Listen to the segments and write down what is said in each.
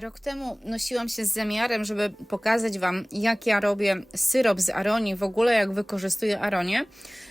Rok temu nosiłam się z zamiarem, żeby pokazać Wam, jak ja robię syrop z aronii, w ogóle jak wykorzystuję aronię,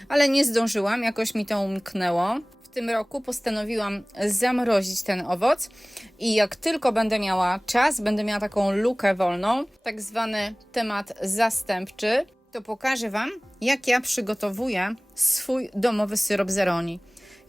ale nie zdążyłam, jakoś mi to umknęło. W tym roku postanowiłam zamrozić ten owoc i jak tylko będę miała czas, będę miała taką lukę wolną, tak zwany temat zastępczy, to pokażę Wam, jak ja przygotowuję swój domowy syrop z aronii.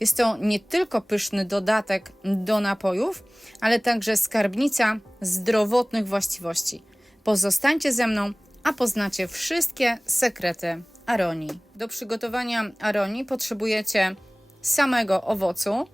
Jest to nie tylko pyszny dodatek do napojów, ale także skarbnica zdrowotnych właściwości. Pozostańcie ze mną, a poznacie wszystkie sekrety aronii. Do przygotowania aronii potrzebujecie samego owocu,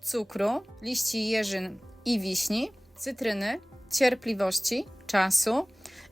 cukru, liści jeżyn i wiśni, cytryny, cierpliwości, czasu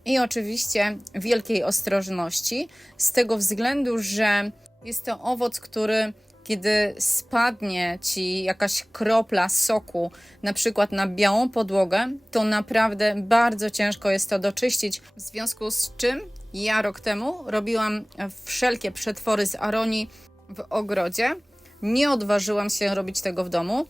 i oczywiście wielkiej ostrożności, z tego względu, że jest to owoc, który kiedy spadnie ci jakaś kropla soku, na przykład na białą podłogę, to naprawdę bardzo ciężko jest to doczyścić. W związku z czym ja rok temu robiłam wszelkie przetwory z aronii w ogrodzie. Nie odważyłam się robić tego w domu,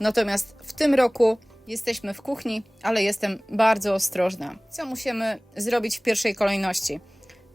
natomiast w tym roku jesteśmy w kuchni, ale jestem bardzo ostrożna. Co musimy zrobić w pierwszej kolejności?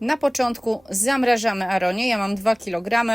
Na początku zamrażamy aronię, ja mam 2 kg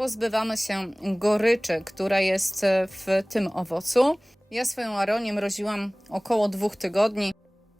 pozbywamy się goryczy, która jest w tym owocu. Ja swoją aronię mroziłam około dwóch tygodni,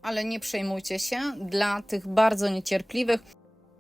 ale nie przejmujcie się, dla tych bardzo niecierpliwych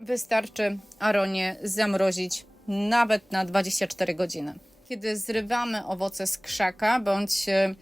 wystarczy aronię zamrozić nawet na 24 godziny. Kiedy zrywamy owoce z krzaka bądź e,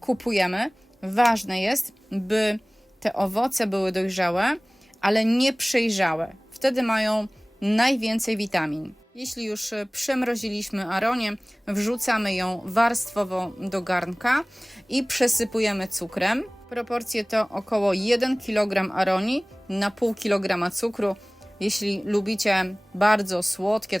kupujemy, ważne jest, by te owoce były dojrzałe, ale nie przejrzałe. Wtedy mają najwięcej witamin. Jeśli już e, przemroziliśmy aronię, wrzucamy ją warstwowo do garnka i przesypujemy cukrem. Proporcje to około 1 kg aronii na pół kg cukru. Jeśli lubicie bardzo słodkie,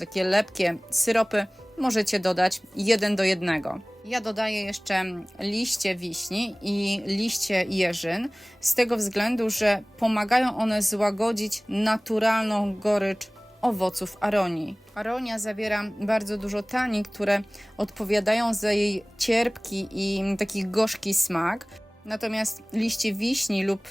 takie lepkie syropy, możecie dodać 1 do 1. Ja dodaję jeszcze liście wiśni i liście jeżyn, z tego względu, że pomagają one złagodzić naturalną gorycz owoców aronii. Aronia zawiera bardzo dużo tani, które odpowiadają za jej cierpki i taki gorzki smak. Natomiast liście wiśni lub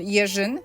jeżyn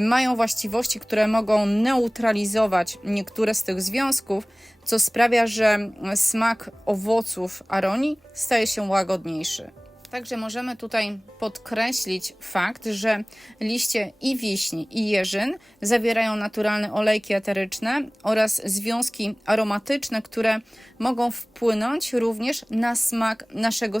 mają właściwości, które mogą neutralizować niektóre z tych związków, co sprawia, że smak owoców aronii staje się łagodniejszy. Także możemy tutaj podkreślić fakt, że liście i wiśni i jeżyn zawierają naturalne olejki eteryczne oraz związki aromatyczne, które mogą wpłynąć również na smak naszego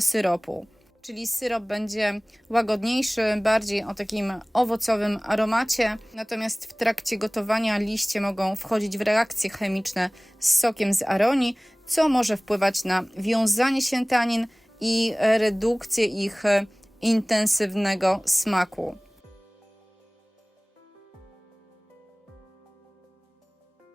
syropu. Czyli syrop będzie łagodniejszy, bardziej o takim owocowym aromacie, natomiast w trakcie gotowania liście mogą wchodzić w reakcje chemiczne z sokiem z aronii, co może wpływać na wiązanie się tanin i redukcję ich e, intensywnego smaku.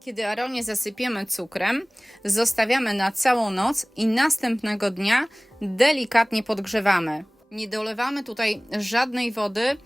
Kiedy aronię zasypiemy cukrem, zostawiamy na całą noc i następnego dnia delikatnie podgrzewamy. Nie dolewamy tutaj żadnej wody.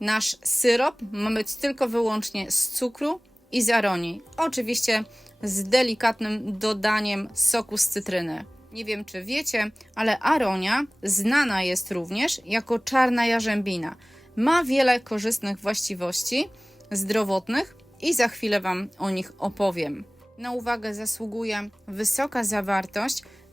Nasz syrop ma być tylko wyłącznie z cukru i z aronii. Oczywiście z delikatnym dodaniem soku z cytryny. Nie wiem, czy wiecie, ale aronia znana jest również jako czarna jarzębina. Ma wiele korzystnych właściwości zdrowotnych i za chwilę Wam o nich opowiem. Na uwagę zasługuje wysoka zawartość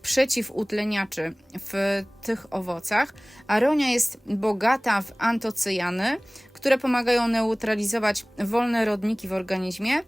przeciwutleniaczy w tych owocach. Aronia jest bogata w antocyjany, które pomagają neutralizować wolne rodniki w organizmie,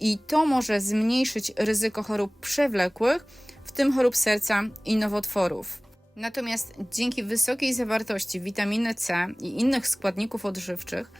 i to może zmniejszyć ryzyko chorób przewlekłych, w tym chorób serca i nowotworów. Natomiast dzięki wysokiej zawartości witaminy C i innych składników odżywczych,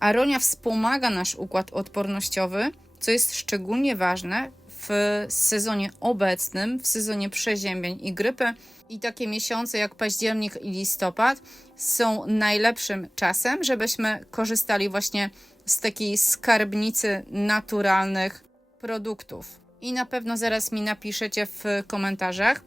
aronia wspomaga nasz układ odpornościowy, co jest szczególnie ważne w sezonie obecnym, w sezonie przeziębień i grypy. I takie miesiące jak październik i listopad są najlepszym czasem, żebyśmy korzystali właśnie z takiej skarbnicy naturalnych produktów. I na pewno zaraz mi napiszecie w komentarzach,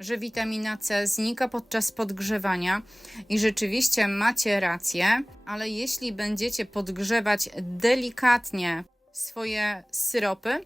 że witamina C znika podczas podgrzewania i rzeczywiście macie rację, ale jeśli będziecie podgrzewać delikatnie swoje syropy,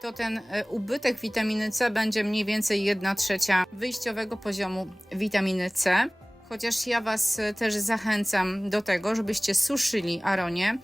to ten e, ubytek witaminy C będzie mniej więcej 1 trzecia wyjściowego poziomu witaminy C. Chociaż ja Was e, też zachęcam do tego, żebyście suszyli aronie,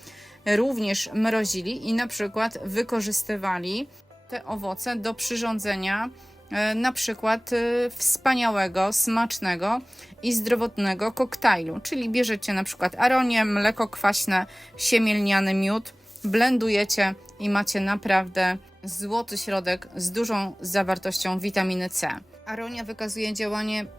również mrozili i na przykład wykorzystywali te owoce do przyrządzenia e, na przykład wspaniałego, smacznego i zdrowotnego koktajlu. Czyli bierzecie na przykład aronię, mleko kwaśne, siemielniany miód, blendujecie i macie naprawdę złoty środek z dużą zawartością witaminy C. Aronia wykazuje działanie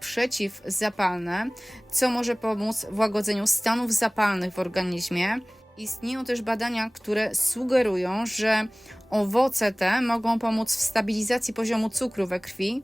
przeciwzapalne, co może pomóc w łagodzeniu stanów zapalnych w organizmie. Istnieją też badania, które sugerują, że owoce te mogą pomóc w stabilizacji poziomu cukru we krwi.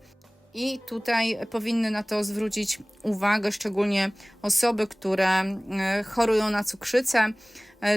I tutaj powinny na to zwrócić uwagę szczególnie osoby, które e, chorują na cukrzycę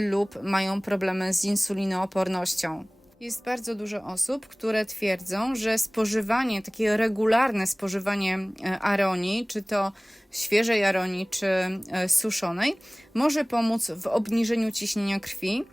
lub mają problemy z insulinoopornością. Jest bardzo dużo osób, które twierdzą, że spożywanie, takie regularne spożywanie e, aronii, czy to świeżej aronii, czy e, suszonej, może pomóc w obniżeniu ciśnienia krwi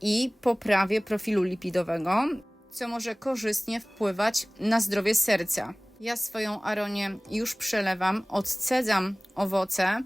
i poprawie profilu lipidowego, co może korzystnie wpływać na zdrowie serca. Ja swoją aronię już przelewam, odcedzam owoce.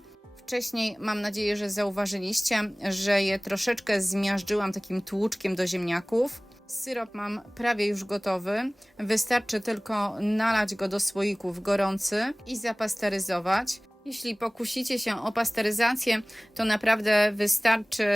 Wcześniej mam nadzieję, że zauważyliście, że je troszeczkę zmiażdżyłam takim tłuczkiem do ziemniaków. Syrop mam prawie już gotowy. Wystarczy tylko nalać go do słoików gorący i zapasteryzować. Jeśli pokusicie się o pasteryzację, to naprawdę wystarczy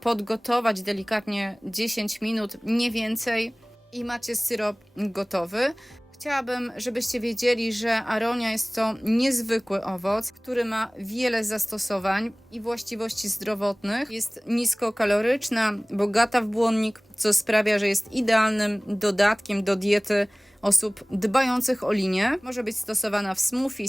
podgotować delikatnie 10 minut, nie więcej, i macie syrop gotowy. Chciałabym, żebyście wiedzieli, że aronia jest to niezwykły owoc, który ma wiele zastosowań i właściwości zdrowotnych. Jest niskokaloryczna, bogata w błonnik, co sprawia, że jest idealnym dodatkiem do diety osób dbających o linię. Może być stosowana w smoothie,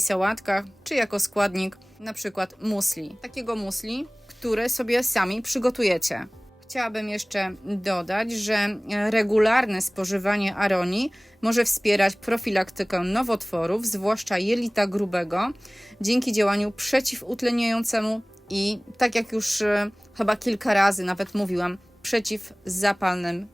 sałatkach czy jako składnik przykład musli. Takiego musli, które sobie sami przygotujecie. Chciałabym jeszcze dodać, że regularne spożywanie aronii może wspierać profilaktykę nowotworów, zwłaszcza jelita grubego, dzięki działaniu przeciwutleniającemu i, tak jak już e, chyba kilka razy nawet mówiłam, przeciwzapalnym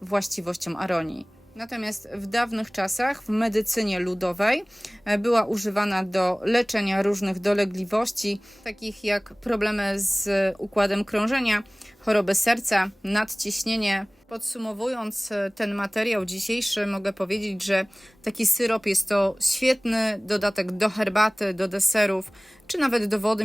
właściwościom aronii. Natomiast w dawnych czasach w medycynie ludowej e, była używana do leczenia różnych dolegliwości, takich jak problemy z układem krążenia, choroby serca, nadciśnienie. Podsumowując e, ten materiał dzisiejszy, mogę powiedzieć, że taki syrop jest to świetny dodatek do herbaty, do deserów, czy nawet do wody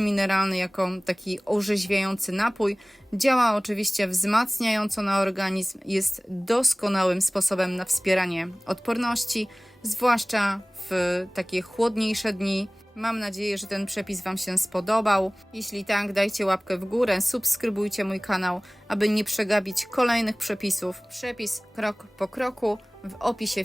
mineralnej, jako taki orzeźwiający napój. Działa oczywiście wzmacniająco na organizm, jest doskonałym sposobem na wspieranie odporności, zwłaszcza w takie chłodniejsze dni. Mam nadzieję, że ten przepis Wam się spodobał. Jeśli tak, dajcie łapkę w górę, subskrybujcie mój kanał, aby nie przegapić kolejnych przepisów. Przepis krok po kroku w opisie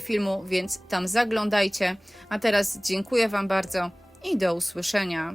filmu, więc tam zaglądajcie. A teraz dziękuję Wam bardzo i do usłyszenia.